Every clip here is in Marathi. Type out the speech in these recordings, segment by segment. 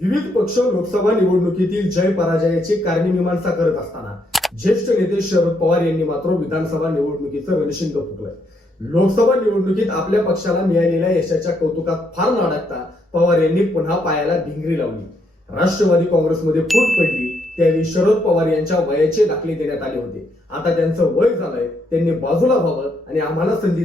विविध पक्ष लोकसभा निवडणुकीतील जय पराजयाची कार्यमीमांसा करत असताना ज्येष्ठ नेते शरद पवार यांनी मात्र विधानसभा निवडणुकीचं रणशिंग फुकलंय लोकसभा निवडणुकीत आपल्या पक्षाला मिळालेल्या यशाच्या कौतुकात फार नाडकता पवार यांनी पुन्हा पायाला भिंगरी लावली. राष्ट्रवादी काँग्रेसमध्ये फूट पडली त्यावेळी शरद पवार यांच्या वयाचे दाखले देण्यात आले होते. आता त्यांचं वय झालंय त्यांनी बाजूला व्हावं आणि आम्हाला संधी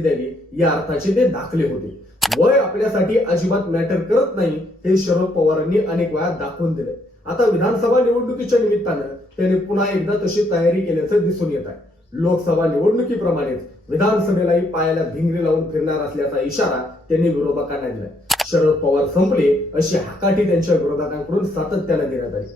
द्यावी या अर्थाचे ते दाखले होते. वय आपल्यासाठी अजिबात मॅटर करत नाही हे शरद पवारांनी अनेक वेळा दाखवून दिले आता विधानसभा निवडणुकीच्या निमित्तानं त्यांनी पुन्हा एकदा तशी तयारी केल्याचं दिसून येत आहे. लोकसभा निवडणुकीप्रमाणेच विधानसभेलाही पायाला भिंगरी लावून फिरणार असल्याचा इशारा त्यांनी विरोधकांना दिलाय. शरद पवार संपले अशी हाकाठी त्यांच्या विरोधकांकडून सातत्यानं देण्यात आली.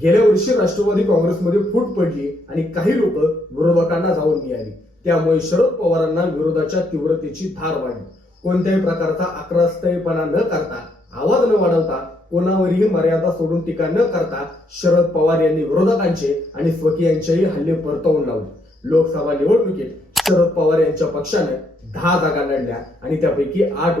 गेल्या वर्षी राष्ट्रवादी काँग्रेसमध्ये फूट पडली आणि काही लोक विरोधकांना जाऊन मिळाली. त्यामुळे शरद पवारांना विरोधाच्या तीव्रतेची धार वाढली. कोणत्याही प्रकारचा आक्रस्तयपणा न करता आवाज न वाढवता कोणावरही मर्यादा सोडून टीका न करता शरद पवार यांनी विरोधकांचे आणि स्वकीयांचेही हल्ले परतवून लावले. लोकसभा निवडणुकीत शरद पवार यांच्या पक्षाने दहा जागा लढल्या आणि त्यापैकी आठ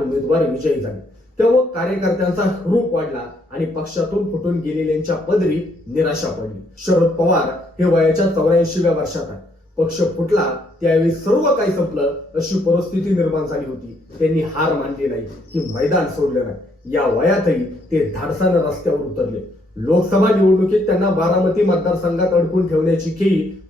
उमेदवार विजयी झाले. तेव्हा कार्यकर्त्यांचा रूप वाढला आणि पक्षातून फुटून गेलेल्यांच्या पदरी निराशा पडली. शरद पवार हे वयाच्या चौऱ्याऐंशीव्या वर्षात आहे पक्ष फुटला त्यावेळी सर्व काही संपलं अशी परिस्थिती निर्माण झाली होती. त्यांनी हार मानली नाही की मैदान सोडलं नाही. या वयातही ते धाडसानं रस्त्यावर उतरले. लोकसभा निवडणुकीत त्यांना बारामती मतदारसंघात अडकून ठेवण्याची खेळी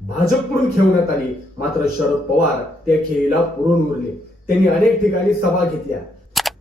भाजपकडून खेळवण्यात आली. मात्र शरद पवार त्या खेळीला पुरून उरले. त्यांनी अनेक ठिकाणी सभा घेतल्या.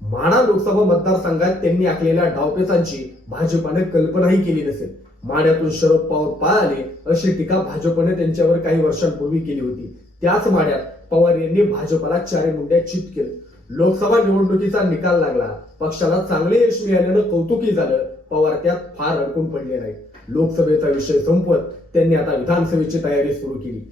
माणा लोकसभा मतदारसंघात त्यांनी आखलेल्या डावपेचांची भाजपाने कल्पनाही केली नसेल. माड्यातून शरद पवार पळाले अशी टीका भाजपने त्यांच्यावर काही वर्षांपूर्वी केली होती. त्याच माड्यात पवार यांनी भाजपला चारे मुंड्या चित केलं. लोकसभा निवडणुकीचा निकाल लागला. पक्षाला चांगले यश मिळाल्यानं कौतुकी झालं. पवार त्यात फार अडकून पडले नाही लोकसभेचा विषय संपवत त्यांनी आता विधानसभेची तयारी सुरू केली.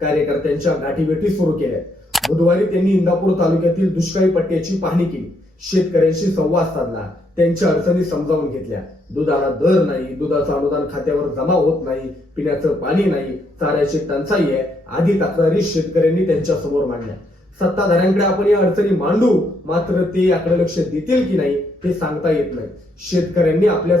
कार्यकर्त्यांच्या गाठीभेटी सुरू केल्या. बुधवारी त्यांनी इंदापूर तालुक्यातील दुष्काळी पट्ट्याची पाहणी केली. शेतकऱ्यांशी संवाद साधला. त्यांच्या अडचणी समजावून घेतल्या. दुधाला दर नाही दुधाचं अनुदान खात्यावर जमा होत नाही पिण्याचं पाणी नाही चाऱ्याची टंचाई आहे आदी तक्रारी शेतकऱ्यांनी त्यांच्यासमोर मांडल्या. सत्ताधाऱ्यांकडे आपण या अडचणी मांडू मात्र ते याकडे लक्ष देतील की नाही हे सांगता येत नाही. शेतकऱ्यांनी आपल्या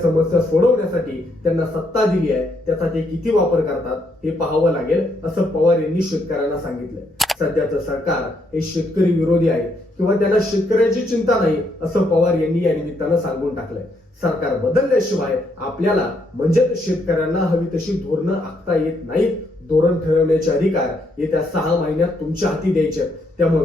समस्या सोडवण्यासाठी त्यांना सत्ता दिली आहे त्याचा ते किती वापर करतात हे पाहावं लागेल असं पवार यांनी शेतकऱ्यांना सांगितलंय सध्याचं सरकार हे शेतकरी विरोधी आहे. किंवा त्यांना शेतकऱ्याची चिंता नाही असं पवार यांनी या निमित्तानं सांगून टाकलंय. सरकार बदलल्याशिवाय आपल्याला म्हणजेच शेतकऱ्यांना हवी तशी धोरणं आखता येत नाहीत. धोरण ठरवण्याचे अधिकार येत्या सहा महिन्यात तुमच्या हाती द्यायचे त्यामुळे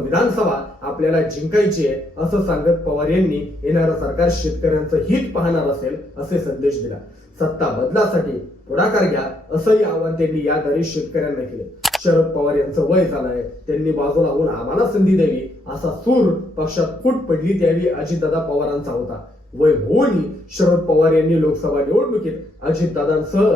विधानसभा आपल्याला जिंकायची आहे असं सांगत पवार यांनी येणारं सरकार शेतकऱ्यांचं हित पाहणार असेल असे संदेश दिला. सत्ता बदलासाठी पुढाकार घ्या असंही आवाहन त्यांनी याद्वारे शेतकऱ्यांना केलं. शरद पवार यांचं वय झालंय. त्यांनी बाजूला होऊन आम्हाला संधी द्यावी असा सूर पक्षात फूट पडली त्यावेळी अजितदादा पवारांचा होता. वय होऊनही शरद पवार यांनी लोकसभा निवडणुकीत अजितदादांसह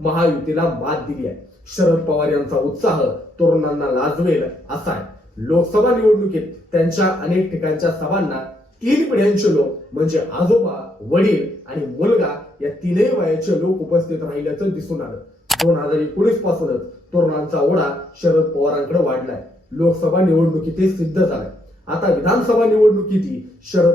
महायुतीला मात दिली आहे. शरद पवार यांचा उत्साह तरुणांना लाजवेल असा आहे. लोकसभा निवडणुकीत त्यांच्या अनेक ठिकाणच्या सभांना तीन पिढ्यांचे लोक म्हणजे आजोबा वडील आणि मुलगा या तीनही वयाचे लोक उपस्थित राहिल्याचं दिसून आलं. दोन हजार एकोणीस पासूनच तरुणांचा ओढा शरद पवारांकडे वाढलाय. लोकसभा निवडणुकीतही सिद्ध झालाय. आता विधानसभा निवडणुकीतही शरद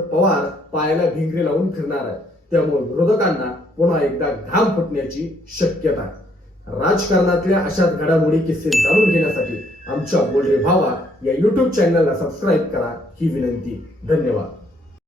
पवार पायाला भिंगरे लावून फिरणार आहे त्यामुळे विरोधकांना पुन्हा एकदा घाम फुटण्याची शक्यता आहे. राजकारणातल्या अशाच घडामोडी किस्से जाणून घेण्यासाठी आमच्या बोलरे भावा या युट्यूब चॅनलला सबस्क्राईब करा ही विनंती. धन्यवाद.